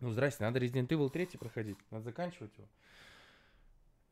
Ну, здрасте, надо Resident Evil 3 проходить. Надо заканчивать его.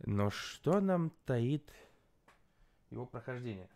Но что нам таит его прохождение?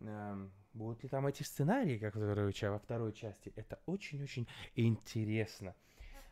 Эм, будут ли там эти сценарии, как во второй, части? Это очень-очень интересно.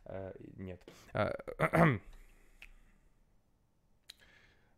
Э, нет. Э,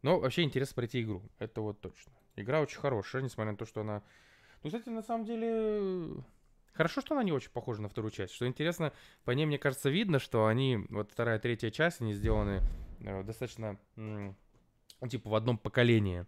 Но вообще интересно пройти игру. Это вот точно. Игра очень хорошая, несмотря на то, что она... Ну, кстати, на самом деле... Хорошо, что она не очень похожа на вторую часть. Что интересно, по ней, мне кажется, видно, что они, вот вторая, третья часть, они сделаны э, достаточно, ну, типа, в одном поколении.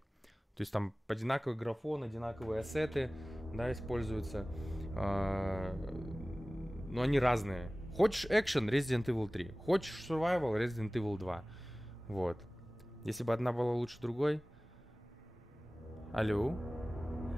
То есть там одинаковый графон, одинаковые ассеты, да, используются. А, но они разные. Хочешь экшен Resident Evil 3, хочешь survival Resident Evil 2. Вот. Если бы одна была лучше другой. Алло.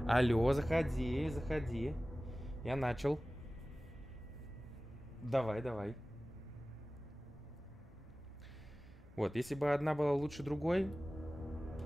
Алло, заходи, заходи. Я начал. Давай, давай. Вот, если бы одна была лучше другой,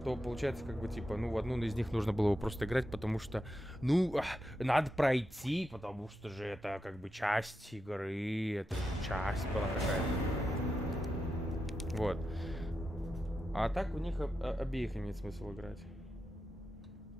то получается как бы типа, ну, в одну из них нужно было бы просто играть, потому что, ну, надо пройти, потому что же это как бы часть игры, это часть была какая-то. Вот. А так у них об, обеих имеет смысл играть.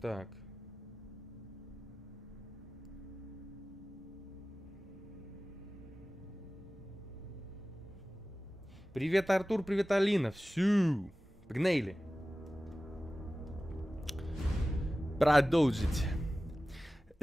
Так. Привет, Артур, привет, Алина. Всю. Погнали. Продолжить.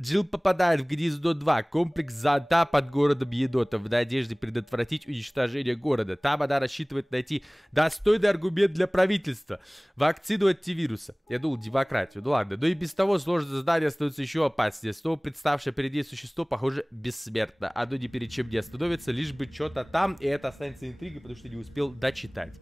Джилл попадает в гнездо 2, комплекс Зада под городом Едота, в надежде предотвратить уничтожение города. Там она рассчитывает найти достойный аргумент для правительства. Вакцину антивируса. Я думал, демократию. Ну ладно. Но и без того сложное задание остается еще опаснее. Снова представшее перед ней существо, похоже, бессмертно. Оно ни перед чем не остановится, лишь бы что-то там, и это останется интригой, потому что не успел дочитать.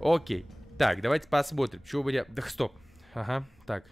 Окей. Так, давайте посмотрим. Чего у меня... Да стоп. Ага, так.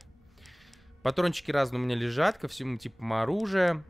Патрончики разные у меня лежат, ко всему типам оружия.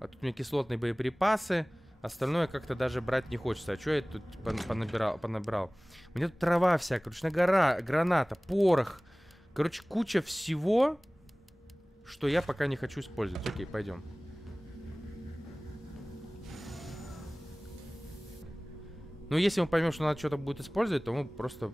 А тут у меня кислотные боеприпасы. Остальное как-то даже брать не хочется. А что я тут понабирал? понабрал? У меня тут трава всякая, ручная гора, граната, порох. Короче, куча всего, что я пока не хочу использовать. Окей, пойдем. Ну, если мы поймем, что надо что-то будет использовать, то мы просто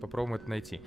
попробуем это найти.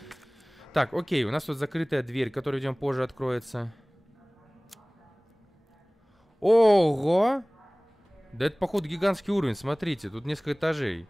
Так, окей, у нас тут закрытая дверь, которая, идем позже, откроется. Ого! Да это, походу, гигантский уровень, смотрите, тут несколько этажей.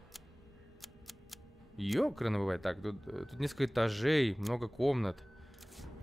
Ёкрано бывает. Так, тут, э, тут несколько этажей, много комнат.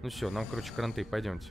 Ну все, нам, короче, кранты, пойдемте.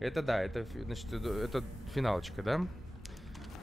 Это да, это, значит, это финалочка, да?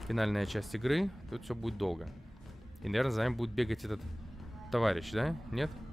Финальная часть игры. Тут все будет долго. И, наверное, за нами будет бегать этот товарищ, да? Нет? Нет?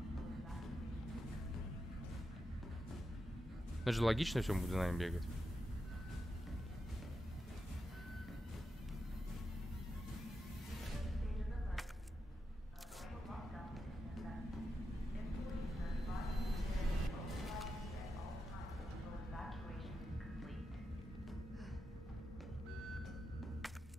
Это же логично, все будет за нами бегать.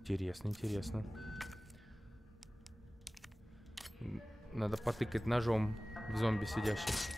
Интересно, интересно. Надо потыкать ножом в зомби сидящих.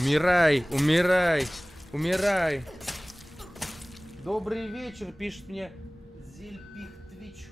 Умирай, умирай, умирай. Добрый вечер, пишет мне Зельпихтвич.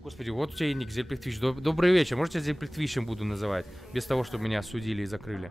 Господи, вот у тебя и ник Зельпихтвич. Добрый вечер, можете я Зельпихтвичем буду называть? Без того, чтобы меня осудили и закрыли.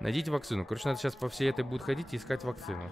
Найдите вакцину. Короче, надо сейчас по всей этой будет ходить и искать вакцину.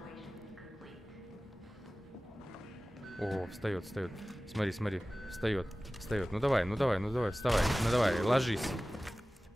О, встает, встает. Смотри, смотри, встает, встает. Ну давай, ну давай, ну давай, вставай. Ну давай, ложись.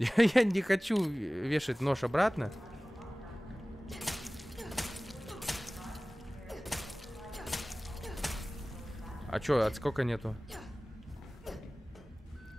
Я, я не хочу вешать нож обратно. А чё, от сколько нету?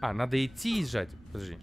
А, надо идти и сжать. Подожди.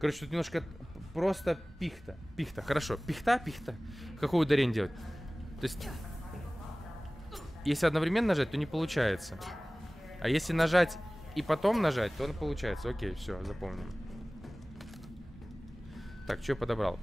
Короче, тут немножко просто пихта. Пихта, хорошо. Пихта, пихта. Какое ударение делать? То есть, если одновременно нажать, то не получается. А если нажать и потом нажать, то оно получается. Окей, все, запомним. Так, что подобрал?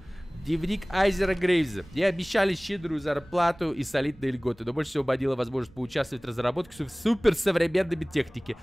Дневник Айзера Грейвза. Мне обещали щедрую зарплату и солидные льготы, но больше всего бодила возможность поучаствовать в разработке суперсовременными техники.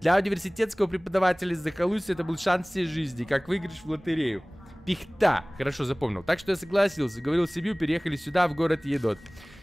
Для университетского преподавателя из Захолустья это был шанс всей жизни, как выигрыш в лотерею. Пихта. Хорошо запомнил. Так что я согласился. Говорил семью, переехали сюда, в город Едот.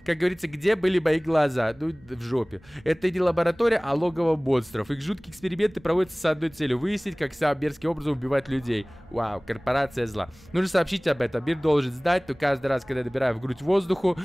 Как говорится, где были мои глаза? Ну, в жопе. Это не лаборатория, а логово монстров. Их жуткие эксперименты проводятся с одной целью. Выяснить, как самым мерзким образом убивать людей. Вау, корпорация зла. Нужно сообщить об этом. Мир должен знать, но каждый раз, когда я набираю в грудь воздуху...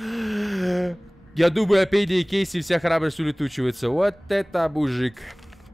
Я думаю, о Пейде и Кейси вся храбрость улетучивается. Вот это мужик.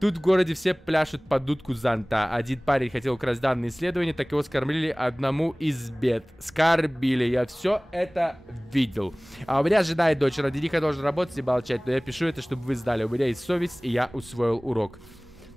Тут в городе все пляшут под дудку зонта. Один парень хотел украсть данные исследования, так его скормили одному из бед. Скорбили. Я все это видел. А у меня жена и дочь. Ради них я должен работать и молчать. Но я пишу это, чтобы вы знали. У меня есть совесть, и я усвоил урок.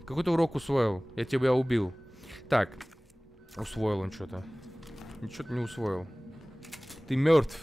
Какой-то урок усвоил. Я тебя убил. Так. Усвоил он что-то. Ничего-то не усвоил. Ты мертв.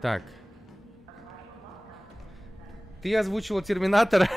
Так. Ты озвучивал Терминатора.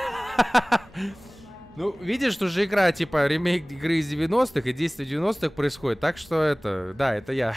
Ну, видишь, что же игра, типа, ремейк игры из 90-х, и действие 90-х происходит. Так что это, да, это я.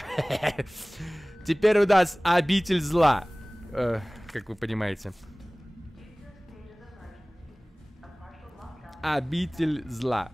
Теперь у нас обитель зла. Э, как вы понимаете. Обитель зла.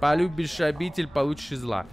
Полюбишь обитель, получишь зла.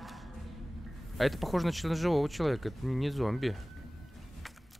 А это похоже на член живого человека. Это не зомби.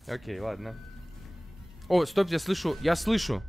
Окей, ладно. О, стоп, я слышу, я слышу.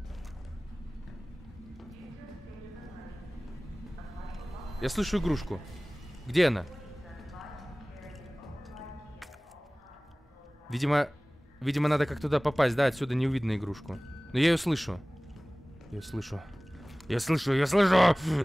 Я слышу игрушку. Где она? Видимо, видимо, надо как туда попасть, да, отсюда не увидно игрушку. Но я ее слышу. Я слышу. Я слышу, я слышу!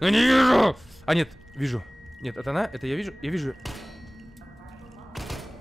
Я не вижу! А, нет, вижу. Нет, это она? Это я вижу? Я вижу.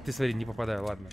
Ты смотри, не попадаю, ладно.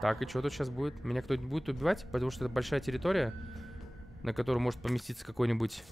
Так, и что тут сейчас будет? Меня кто-нибудь будет убивать? Потому что это большая территория, на которую может поместиться какой-нибудь...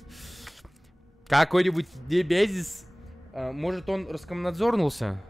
Какой-нибудь Дебезис. А, может, он раскомнадзорнулся?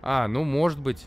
А, ну, может быть.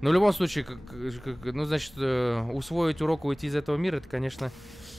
Но в любом случае, как, как, ну, значит, э, усвоить урок и уйти из этого мира, это, конечно,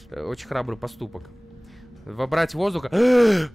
э, очень храбрый поступок. Вобрать воздуха...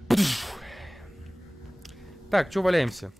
так, что валяемся?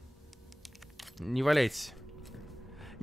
Не валяйтесь.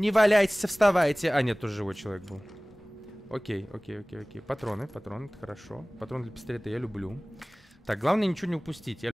Не валяйтесь, вставайте. А, нет, тоже живой человек был. Окей, окей, окей, окей. Патроны, патроны, это хорошо. Патроны для пистолета я люблю. Так, главное ничего не упустить. Я